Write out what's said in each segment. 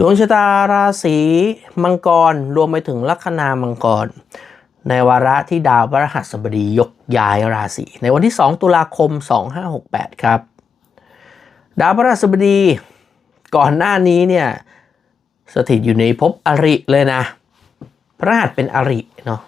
ดวงชะตาราศีมังกรรวมไปถึงลัคนามังกร ในวาระที่ดาวพฤหัสบดียกย้ายราศีในวันที่ 2 ตุลาคม 2568 ครับ ดาวพฤหัสบดีก่อนหน้านี้เนี่ยสถิตอยู่ในภพอริเลยนะ พระหัสเป็นอริเนาะ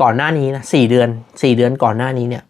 ก่อนหน้านี้นะสี่เดือนสี่เดือนก่อนหน้านี้เนี่ย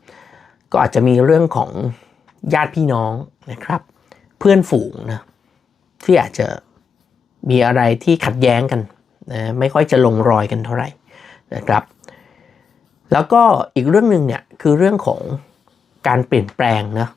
ก็อาจจะมีเรื่องของญาติพี่น้องนะครับ เพื่อนฝูงนะ ที่อาจจะมีอะไรที่ขัดแย้งกันนะไม่ค่อยจะลงรอยกันเท่าไหร่นะครับ แล้วก็อีกเรื่องหนึ่งเนี่ยคือเรื่องของการเปลี่ยนแปลงนะ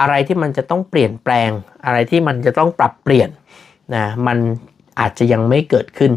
อะไรที่มันจะต้องเปลี่ยนแปลง อะไรที่มันจะต้องปรับเปลี่ยนนะมันอาจจะยังไม่เกิดขึ้น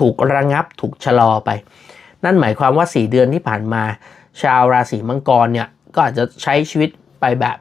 ถูกระงับถูกชะลอไป นั่นหมายความว่า 4 เดือนที่ผ่านมา ชาวราศีมังกรเนี่ยก็อาจจะใช้ชีวิตไปแบบ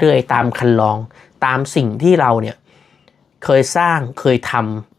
เรื่อยๆ ตามคันลอง ตามสิ่งที่เราเนี่ย เคยสร้างเคยท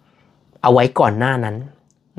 ำเอาไว้ก่อนหน้านั้น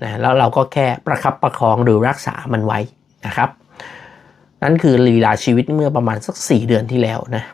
นะแล้วเราก็แค่ประคับประคองหรือรักษามันไว้นะครับ นั่นคือลีลาชีวิตเมื่อประมาณสัก 4 เดือนที่แล้วนะ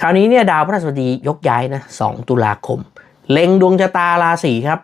คราวนี้เนี่ยดาวพฤหัสบดียกย้ายนะ2ตุลาคม เล็งดวงชะตาราศีครับ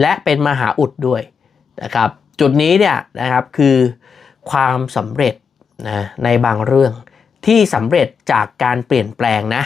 และเป็นมหาอุดด้วยนะครับ จุดนี้เนี่ยนะครับคือความสำเร็จนะในบางเรื่องที่สำเร็จจากการเปลี่ยนแปลงนะ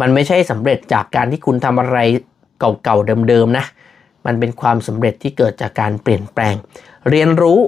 มันไม่ใช่สำเร็จจากการที่คุณทำอะไรเก่าๆเดิมๆนะ มันเป็นความสำเร็จที่เกิดจากการเปลี่ยนแปลง เรียนรู้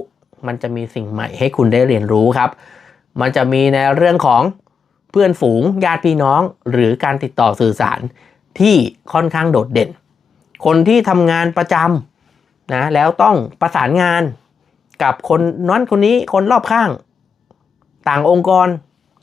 มันจะมีสิ่งใหม่ให้คุณได้เรียนรู้ครับ มันจะมีในเรื่องของเพื่อนฝูงญาติพี่น้อง หรือการติดต่อสื่อสารที่ค่อนข้างโดดเด่น คนที่ทำงานประจำนะแล้วต้องประสานงานกับคนนั้นคนนี้คนรอบข้าง ต่างองค์กร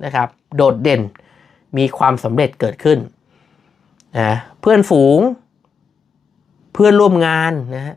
นะครับ โดดเด่น มีความสำเร็จเกิดขึ้นนะเพื่อนฝูง เพื่อนร่วมงานนะฮะ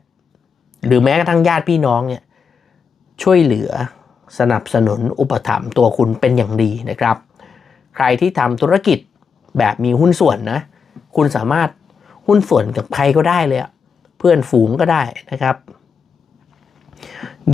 หรือแม้กระทั่งญาติพี่น้องเนี่ยช่วยเหลือสนับสนุนอุปถัมภ์ตัวคุณเป็นอย่างดีนะครับ ใครที่ทำธุรกิจแบบมีหุ้นส่วนนะ คุณสามารถหุ้นส่วนกับใครก็ได้เลยอะเพื่อนฝูงก็ได้นะครับ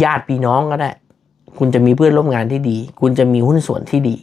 ญาติพี่น้องก็ได้ คุณจะมีเพื่อนร่วมงานที่ดี คุณจะมีหุ้นส่วนที่ดี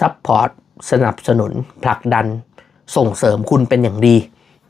ซัพพอร์ต สนับสนุนผลักดันส่งเสริมคุณเป็นอย่างดี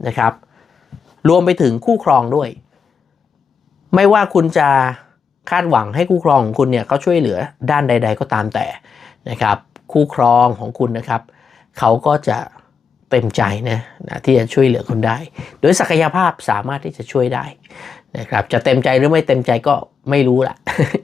นะครับ รวมไปถึงคู่ครองด้วย ไม่ว่าคุณจะคาดหวังให้คู่ครองของคุณเนี่ยเขาช่วยเหลือด้านใด ๆ ก็ตามแต่นะครับ คู่ครองของคุณนะครับเขาก็จะเต็มใจนะนะที่จะช่วยเหลือคุณได้ โดยศักยภาพสามารถที่จะช่วยได้ นะครับจะเต็มใจหรือไม่เต็มใจก็ไม่รู้ละ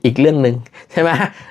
อีกเรื่องหนึ่งใช่ไหม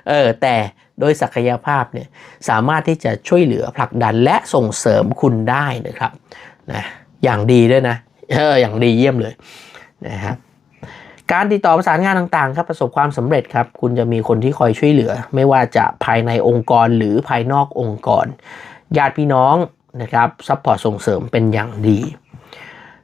เออแต่โดยศักยภาพเนี่ยสามารถที่จะช่วยเหลือผลักดันและส่งเสริมคุณได้นะครับนะอย่างดีด้วยนะเอออย่างดีเยี่ยมเลยนะครับการติดต่อประสานงานต่างๆครับประสบความสำเร็จครับ คุณจะมีคนที่คอยช่วยเหลือ ไม่ว่าจะภายในองค์กรหรือภายนอกองค์กร ญาติพี่น้องนะครับซัพพอร์ตส่งเสริมเป็นอย่างดี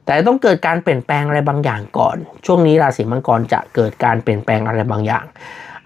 แต่ต้องเกิดการเปลี่ยนแปลงอะไรบางอย่างก่อน ช่วงนี้ราศีมังกรจะเกิดการเปลี่ยนแปลงอะไรบางอย่าง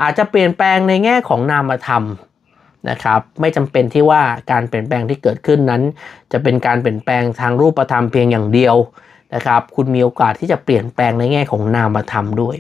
อาจจะเปลี่ยนแปลงในแง่ของนามธรรมนะครับ ไม่จำเป็นที่ว่าการเปลี่ยนแปลงที่เกิดขึ้นนั้น จะเป็นการเปลี่ยนแปลงทางรูปธรรมเพียงอย่างเดียวนะครับ คุณมีโอกาสที่จะเปลี่ยนแปลงในแง่ของนามธรรมด้วย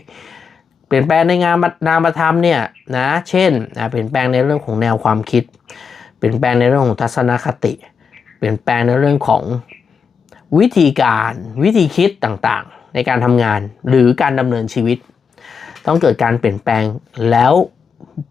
เปลี่ยนแปลงในงานนามธรรมเนี่ยนะ เช่นนะเปลี่ยนแปลงในเรื่องของแนวความคิด เปลี่ยนแปลงในเรื่องของทัศนคติ เปลี่ยนแปลงในเรื่องของ วิธีการวิธีคิดต่างๆ ในการทำงานหรือการดำเนินชีวิต ต้องเกิดการเปลี่ยนแปลงแล้ว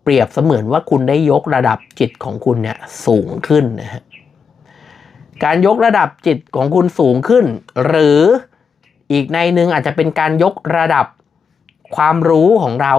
เปรียบเสมือนว่าคุณได้ยกระดับจิตของคุณเนี่ยสูงขึ้นนะฮะการยกระดับจิตของคุณสูงขึ้น หรืออีกในหนึ่งอาจจะเป็นการยกระดับความรู้ของเรา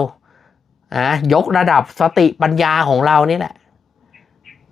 อะยกระดับสติปัญญาของเรานี่แหละ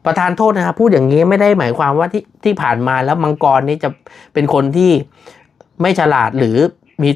ประธานโทษนะครับพูดอย่างนี้ไม่ได้หมายความว่าที่ที่ผ่านมาแล้วมังกรนี่จะเป็นคนที่ไม่ฉลาดหรือมี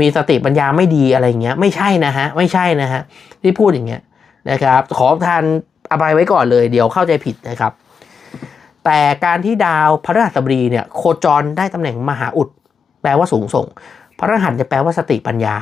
มีสติปัญญาไม่ดีอะไรเงี้ย ไม่ใช่นะฮะไม่ใช่นะฮะที่พูดอย่างเงี้ยนะครับ ขอทานอภัยไว้ก่อนเลยเดี๋ยวเข้าใจผิดนะครับ แต่การที่ดาวพระรหัสบดีเนี่ยโคจรได้ตำแหน่งมหาอุด แปลว่าสูงส่ง พระรหัสจะแปลว่าสติปัญญา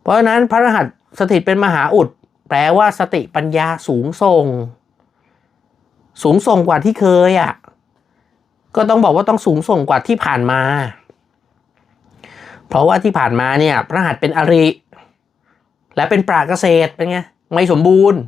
เพราะฉะนั้นพระรหัสสถิตเป็นมหาอุด แปลว่าสติปัญญาสูงส่ง สูงส่งกว่าที่เคยอะ่ะ ก็ต้องบอกว่าต้องสูงส่งกว่าที่ผ่านมา เพราะว่าที่ผ่านมาเนี่ย พระหัสเป็นอริ และเป็นปราเกษตรเป็นไงไม่สมบูรณ์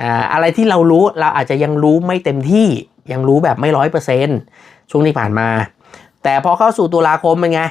อ่าอะไรที่เรารู้เราอาจจะยังรู้ไม่เต็มที่ยังรู้แบบไม่ร้อยเปอร์เซนช่วงที่ผ่านมา แต่พอเข้าสู่ตุลาคมเป็นไง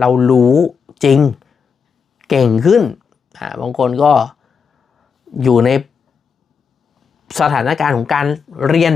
เรารู้จริงเก่งขึ้นอ่าบางคนก็อยู่ใน สถานการณ์ของการเรียน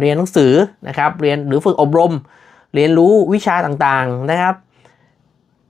เรียนหนังสือนะครับเรียนหรือฝึกอบรม เรียนรู้วิชาต่างๆนะครับ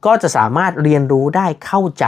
ก็จะสามารถเรียนรู้ได้เข้าใจ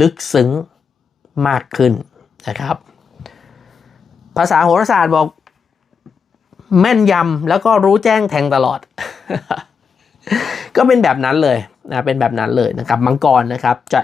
ลึกซึ้งมากขึ้นนะครับ ภาษาโหราศาสตร์บอก แม่นยำแล้วก็รู้แจ้งแทงตลอด ก็เป็นแบบนั้นเลยนะเป็นแบบนั้นเลยนะครับมังกรนะครับจะ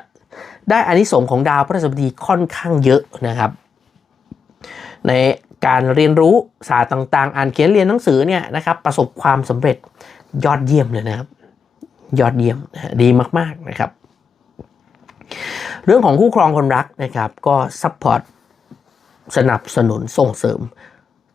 ได้อานิสงส์ของดาวพฤหัสบดีค่อนข้างเยอะนะครับ ในการเรียนรู้ศาสตร์ต่างๆ อ่านเขียนเรียนหนังสือเนี่ยนะครับประสบความสำเร็จยอดเยี่ยมเลยนะครับ ยอดเยี่ยมดีมากๆนะครับ เรื่องของคู่ครองคนรักนะครับ ก็ซัพพอร์ตสนับสนุนส่งเสริม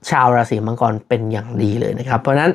ชาวราศีมังกรเป็นอย่างดีเลยนะครับ เพราะฉะนั้น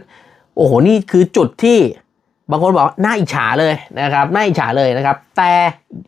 โอ้โหนี่คือจุดที่บางคนบอกน่าอิจฉาเลยนะครับน่าอิจฉาเลยนะครับ แต่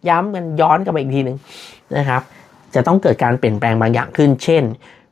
ย้ำกันย้อนกลับไปอีกทีหนึ่งนะครับ จะต้องเกิดการเปลี่ยนแปลงบางอย่างขึ้น เช่น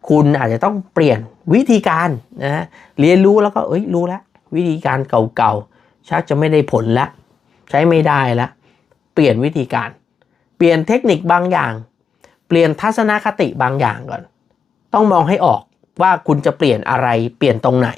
คุณอาจจะต้องเปลี่ยนวิธีการนะฮะเรียนรู้แล้วก็เอ้ยรู้แล้ววิธีการเก่าๆชักจะไม่ได้ผลแล้วใช้ไม่ได้แล้วเปลี่ยนวิธีการ เปลี่ยนเทคนิคบางอย่าง เปลี่ยนทัศนคติบางอย่างก่อน ต้องมองให้ออกว่าคุณจะเปลี่ยนอะไรเปลี่ยนตรงไหน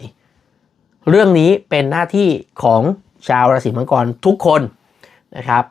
เรื่องนี้เป็นหน้าที่ของชาวราศีมังกรทุกคนนะครับ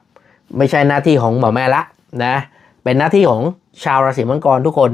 ไม่ใช่หน้าที่ของหมอแม่ละนะเป็นหน้าที่ของชาวราศีมังกรทุกคน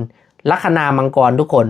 ลัคนามังกรทุกคน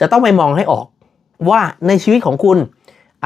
จะต้องไปมองให้ออกว่าในชีวิตของคุณ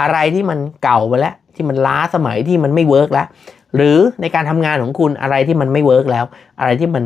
อะไรที่มันเก่าไปแล้ว ที่มันล้าสมัยที่มันไม่เวิร์กแล้ว หรือในการทำงานของคุณอะไรที่มันไม่เวิร์กแล้ว อะไรที่มัน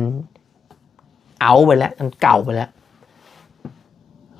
เอาไปแล้วมันเก่าไปแล้ว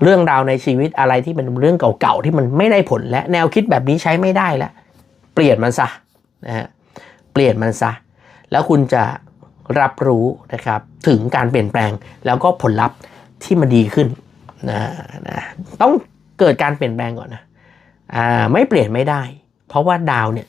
เรื่องราวในชีวิตอะไรที่เป็นเรื่องเก่าๆที่มันไม่ได้ผลและแนวคิดแบบนี้ใช้ไม่ได้แล้ว เปลี่ยนมันซะนะฮะเปลี่ยนมันซะ แล้วคุณจะรับรู้นะครับถึงการเปลี่ยนแปลงแล้วก็ผลลัพธ์ ที่มันดีขึ้นนะนะต้องเกิดการเปลี่ยนแปลงก่อนนะอ่าไม่เปลี่ยนไม่ได้ เพราะว่าดาวเนี่ย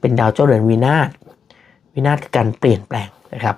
เป็นดาวเจ้าเรือนวินาศวินาศคือการเปลี่ยนแปลงนะครับ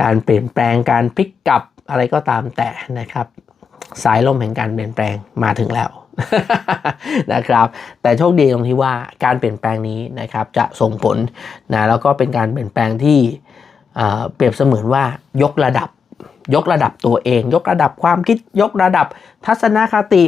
การเปลี่ยนแปลงการพลิกกลับอะไรก็ตามแต่นะครับ สายลมแห่งการเปลี่ยนแปลงมาถึงแล้วนะครับ แต่โชคดีตรงที่ว่าการเปลี่ยนแปลงนี้นะครับจะส่งผลนะแล้วก็เป็นการเปลี่ยนแปลงที่เอ่อเปรียบเสมือนว่ายกระดับ ยกระดับตัวเอง ยกระดับความคิดยกระดับทัศนคติ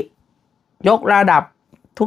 ยกระดับ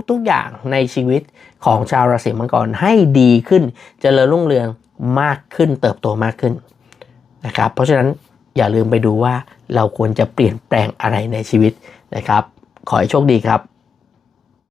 ทุกๆอย่างในชีวิตของชาวราศีมังกรให้ดีขึ้นจเจริญรุ่งเรืองมากขึ้นเติบโตมากขึ้นนะครับ เพราะฉะนั้นอย่าลืมไปดูว่าเราควรจะเปลี่ยนแปลงอะไรในชีวิตนะครับ ขอให้โชคดีครับ